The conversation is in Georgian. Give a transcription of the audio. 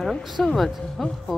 არ გქსოვოთ ხო ხო